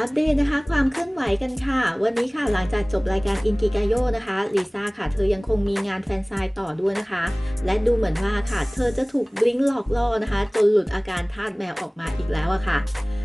อัปเดตนะคะความเคลื่อนไหวกันค่ะ วันนี้ค่ะหลังจากจบรายการอินกิกาโยนะคะลิซ่าค่ะ เธอยังคงมีงานแฟนไซน์ต่อด้วยนะคะ และดูเหมือนว่าค่ะ เธอจะถูกบลิงหลอกล่อนะคะ จนหลุดอาการทาสแมวออกมาอีกแล้วอะค่ะ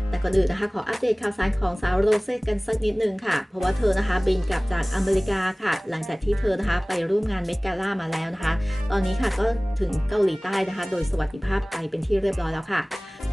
แต่ก่อนอื่นนะคะ ขออัปเดตข่าวสารของสาวโรเซ่กันสักนิดนึงค่ะ เพราะว่าเธอนะคะบินกลับจากอเมริกาค่ะ หลังจากที่เธอนะคะไปร่วมงานเมกาล่ามาแล้วนะคะ ตอนนี้ค่ะก็ถึงเกาหลีใต้นะคะ โดยสวัสดิภาพไปเป็นที่เรียบร้อยแล้วค่ะ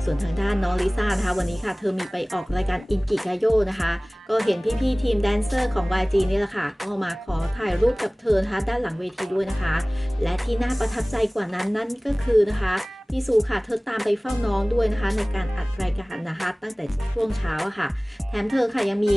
ส่วนทางด้านน้องลิซ่านะคะ วันนี้ค่ะ เธอมีไปออกรายการอินกิกาโยนะคะ ก็เห็นพี่ๆทีมแดนเซอร์ของ YG นี่แหละค่ะ ก็มาขอถ่ายรูปกับเธอนะคะด้านหลังเวทีด้วยนะคะ และที่น่าประทับใจกว่านั้นนั่นก็คือนะคะพี่ซูค่ะ เธอตามไปเฝ้าน้องด้วยนะคะ ในการอัดรายการนะคะ ตั้งแต่ช่วงเช้าอะค่ะ แถมเธอค่ะยังมี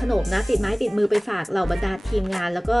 ขนมนะติดไม้ติดมือไปฝากเหล่าบรรดาทีมงาน แล้วก็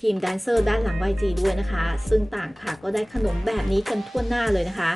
ทีมแดนเซอร์ด้านหลัง YG ด้วยนะคะ ซึ่งต่างค่ะก็ได้ขนมแบบนี้กันทั่วหน้าเลยนะคะ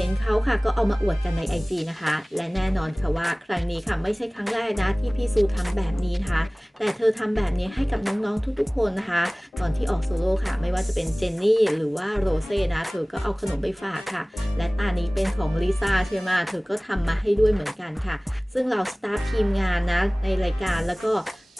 เห็นเขาค่ะก็เอามาอวดกันใน IG นะคะ และแน่นอนค่ะว่าครั้งนี้ค่ะไม่ใช่ครั้งแรกนะที่พี่ซูทำแบบนี้นะคะ แต่เธอทำแบบนี้ให้กับน้องๆทุกๆคนนะคะ ตอนที่ออกโซโล่ค่ะ ไม่ว่าจะเป็นเจนนี่หรือว่าโรเซ่นะ เธอก็เอาขนมไปฝากค่ะ และตานี้เป็นของลิซ่าใช่ไหมเธอก็ทำมาให้ด้วยเหมือนกันค่ะ ซึ่งเราสตาฟทีมงานนะในรายการแล้วก็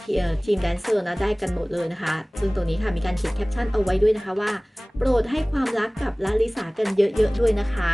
ทีเอ่อทีมแดนเซอร์นะได้กันหมดเลยนะคะ ซึ่งตรงนี้ค่ะมีการเขียนแคปชั่นเอาไว้ด้วยนะคะว่า โปรดให้ความรักกับลาลิสากันเยอะๆด้วยนะคะ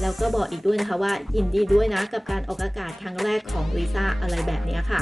แล้วก็บอกอีกด้วยนะคะว่ายินดีด้วยนะกับการออกอากาศครั้งแรกของลิซ่าอะไรแบบนี้ค่ะ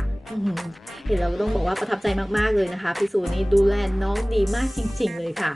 เห็นแล้วก็ต้องบอกว่าประทับใจมากๆเลยนะคะพี่ซูนี่ดูแลน้องดีมากจริง ๆ เลยค่ะ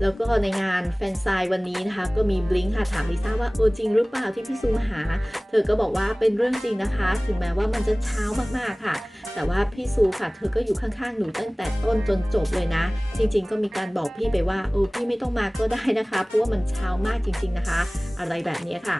แล้วก็ในงานแฟนไซน์วันนี้นะคะ ก็มีบลิงค์ค่ะถามลิซ่าว่าโอจริงหรือเปล่าที่พี่ซูมาหา เธอก็บอกว่าเป็นเรื่องจริงนะคะ ถึงแม้ว่ามันจะเช้ามากๆค่ะ แต่ว่าพี่ซูค่ะ เธอก็อยู่ข้างๆหนูตั้งแต่ต้นจนจบเลยนะ จริง ๆ ก็มีการบอกพี่ไปว่าเออพี่ไม่ต้องมาก็ได้นะคะเพราะว่ามันเช้ามากจริง ๆนะคะ อะไรแบบนี้ค่ะ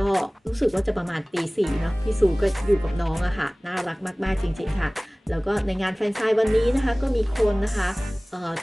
ก็รู้สึกว่าจะประมาณตีสี่เนาะพี่สูก็อยู่กับน้องอะค่ะ น่ารักมากๆจริง ๆ ค่ะ แล้วก็ในงานแฟนไซน์วันนี้นะคะ ก็มีคนนะคะ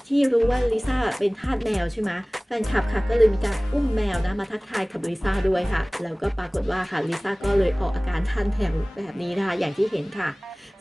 ที่รู้ว่าลิซ่าเป็นทาสแมวใช่ไหมแฟนคลับค่ะก็เลยมีการอุ้มแมวนะมาทักทายกับลิซ่าด้วยค่ะ แล้วก็ปรากฏว่าค่ะลิซ่าก็เลยออกอาการทานแมวแบบนี้นะคะอย่างที่เห็นค่ะ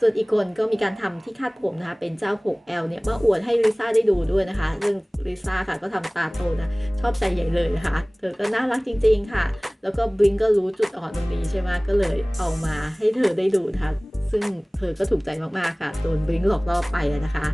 ส่วนอีกคนก็มีการทำที่คาดผมนะคะเป็นเจ้า 6L เนี่ยมาอวดให้ลิซ่าได้ดูด้วยนะคะ ซึ่งลิซ่าค่ะก็ทำตาโตนะชอบใจใหญ่เลยนะคะเธอก็น่ารักจริง ๆค่ะ แล้วก็บลิงก็รู้จุดอ่อนตรงนี้ใช่ไหมก็เลยเอามาให้เธอได้ดูนะคะ ซึ่งเธอก็ถูกใจมากๆค่ะโดนบลิงหลอกล่อไปอะนะคะ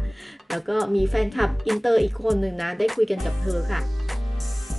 แล้วก็มีแฟนคลับอินเตอร์อีกคนหนึ่งนะ ได้คุยกันกับเธอค่ะ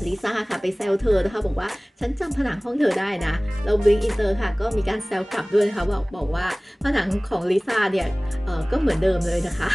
ลิซ่าค่ะไปแซวเธอนะคะบอกว่าฉันจำผนังห้องเธอได้นะแล้วบลิงอินเตอร์ค่ะ ก็มีการแซวกลับด้วยนะคะบอกบอกว่าผนังของลิซ่าเนี่ยเออก็เหมือนเดิมเลยนะคะ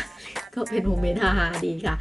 ก็เป็นโมเมนต์ฮาดีค่ะ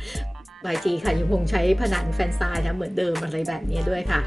YG ค่ะยังคงใช้ผนังแฟนซายนะเหมือนเดิมอะไรแบบนี้ด้วยค่ะ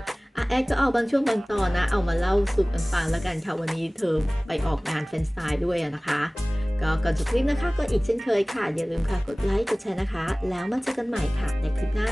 แอดก็เอาบางช่วงบางตอนนะ เอามาเล่าสู่กันฟังแล้วกันค่ะ วันนี้เธอไปออกงานแฟนซายด้วยอะนะคะ ก็ก่อนจบคลิปนะคะ ก็อีกเช่นเคยค่ะ อย่าลืมค่ะ กดไลค์ กดแชร์นะคะ แล้วมาเจอกันใหม่ค่ะในคลิปหน้า